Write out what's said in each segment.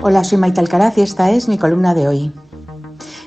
Hola, soy Maite Alcaraz y esta es mi columna de hoy.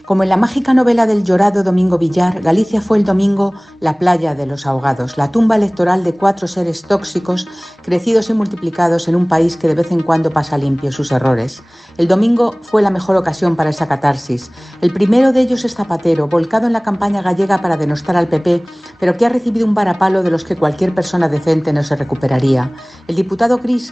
Como en la mágica novela del llorado Domingo Villar, Galicia fue el domingo la playa de los ahogados, la tumba electoral de cuatro seres tóxicos crecidos y multiplicados en un país que de vez en cuando pasa limpio sus errores. El domingo fue la mejor ocasión para esa catarsis. El primero de ellos es Zapatero, volcado en la campaña gallega para denostar al PP, pero que ha recibido un varapalo de los que cualquier persona decente no se recuperaría. El diputado Cris,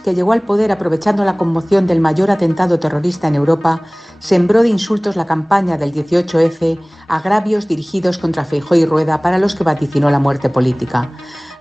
que llegó al poder aprovechando la conmoción del mayor atentado terrorista en Europa, sembró de insultos la campaña del 18F, agravios dirigidos contra Feijó y Rueda para los que vaticinó la muerte política.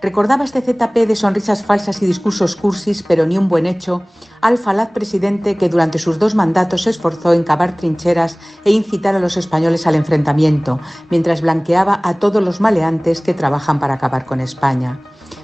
Recordaba este ZP de sonrisas falsas y discursos cursis, pero ni un buen hecho, al falaz presidente que durante sus dos mandatos se esforzó en cavar trincheras e incitar a los españoles al enfrentamiento, mientras blanqueaba a todos los maleantes que trabajan para acabar con España.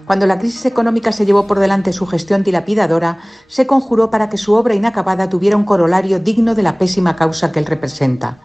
Cuando la crisis económica se llevó por delante su gestión dilapidadora, se conjuró para que su obra inacabada tuviera un corolario digno de la pésima causa que él representa.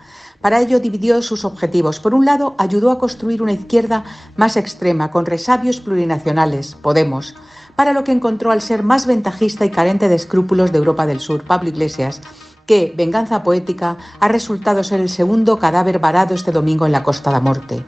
Para ello dividió sus objetivos. Por un lado, ayudó a construir una izquierda más extrema, con resabios plurinacionales, Podemos, para lo que encontró al ser más ventajista y carente de escrúpulos de Europa del Sur, Pablo Iglesias, que, venganza poética, ha resultado ser el segundo cadáver varado este domingo en la Costa de Morte.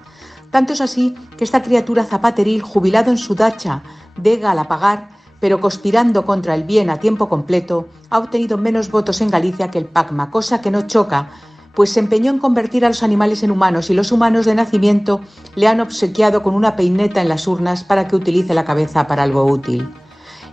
Tanto es así que esta criatura zapateril, jubilado en su dacha de Galapagar, pero conspirando contra el bien a tiempo completo, ha obtenido menos votos en Galicia que el PACMA, cosa que no choca, pues se empeñó en convertir a los animales en humanos y los humanos de nacimiento le han obsequiado con una peineta en las urnas para que utilice la cabeza para algo útil.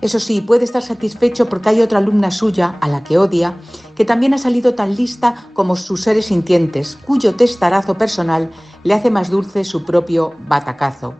Eso sí, puede estar satisfecho porque hay otra alumna suya, a la que odia, que también ha salido tan lista como sus seres sintientes, cuyo testarazo personal le hace más dulce su propio batacazo.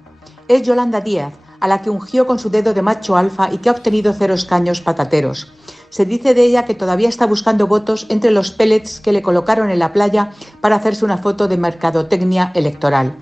Es Yolanda Díaz, a la que ungió con su dedo de macho alfa y que ha obtenido cero escaños patateros. Se dice de ella que todavía está buscando votos entre los pellets que le colocaron en la playa para hacerse una foto de mercadotecnia electoral.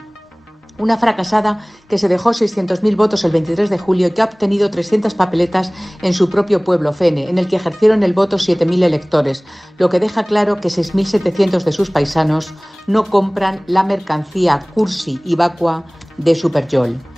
Una fracasada que se dejó 600.000 votos el 23 de julio y que ha obtenido 300 papeletas en su propio pueblo, Fene, en el que ejercieron el voto 7.000 electores, lo que deja claro que 6.700 de sus paisanos no compran la mercancía cursi y vacua de Superjol.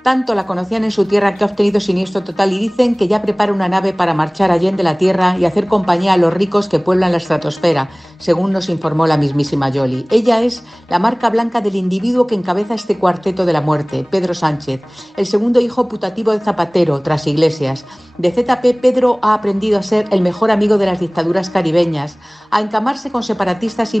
Tanto la conocían en su tierra que ha obtenido siniestro total y dicen que ya prepara una nave para marchar allende la tierra y hacer compañía a los ricos que pueblan la estratosfera, según nos informó la mismísima Yoli. Ella es la marca blanca del individuo que encabeza este cuarteto de la muerte, Pedro Sánchez, el segundo hijo putativo de Zapatero, tras Iglesias. De ZP, Pedro ha aprendido a ser el mejor amigo de las dictaduras caribeñas, a encamarse con separatistas y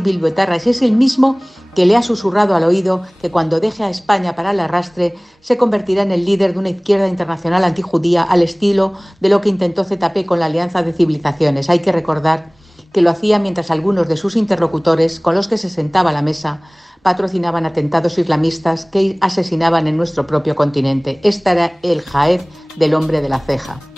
bilbetarras, y es el mismo que le ha susurrado al oído que cuando deje a España para el arrastre se convertirá el líder de una izquierda internacional antijudía al estilo de lo que intentó ZP con la Alianza de Civilizaciones. Hay que recordar que lo hacía mientras algunos de sus interlocutores con los que se sentaba a la mesa patrocinaban atentados islamistas que asesinaban en nuestro propio continente. Este era el jaez del hombre de la ceja.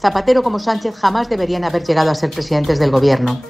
Zapatero como Sánchez jamás deberían haber llegado a ser presidentes del gobierno.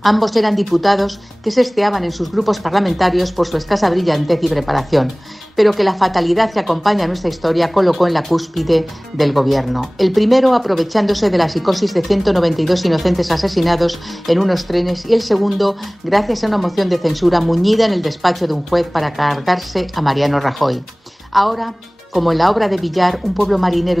Ambos eran diputados que se esteaban en sus grupos parlamentarios por su escasa brillantez y preparación, pero que la fatalidad que acompaña a nuestra historia colocó en la cúspide del gobierno. El primero aprovechándose de la psicosis de 192 inocentes asesinados en unos trenes y el segundo gracias a una moción de censura muñida en el despacho de un juez para cargarse a Mariano Rajoy. Ahora como en la obra de Villar, un pueblo marinero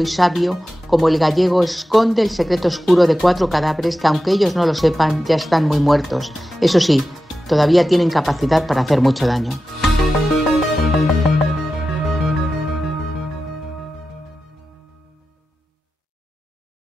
y sabio, como el gallego, esconde el secreto oscuro de cuatro cadáveres que, aunque ellos no lo sepan, ya están muy muertos. Eso sí, todavía tienen capacidad para hacer mucho daño.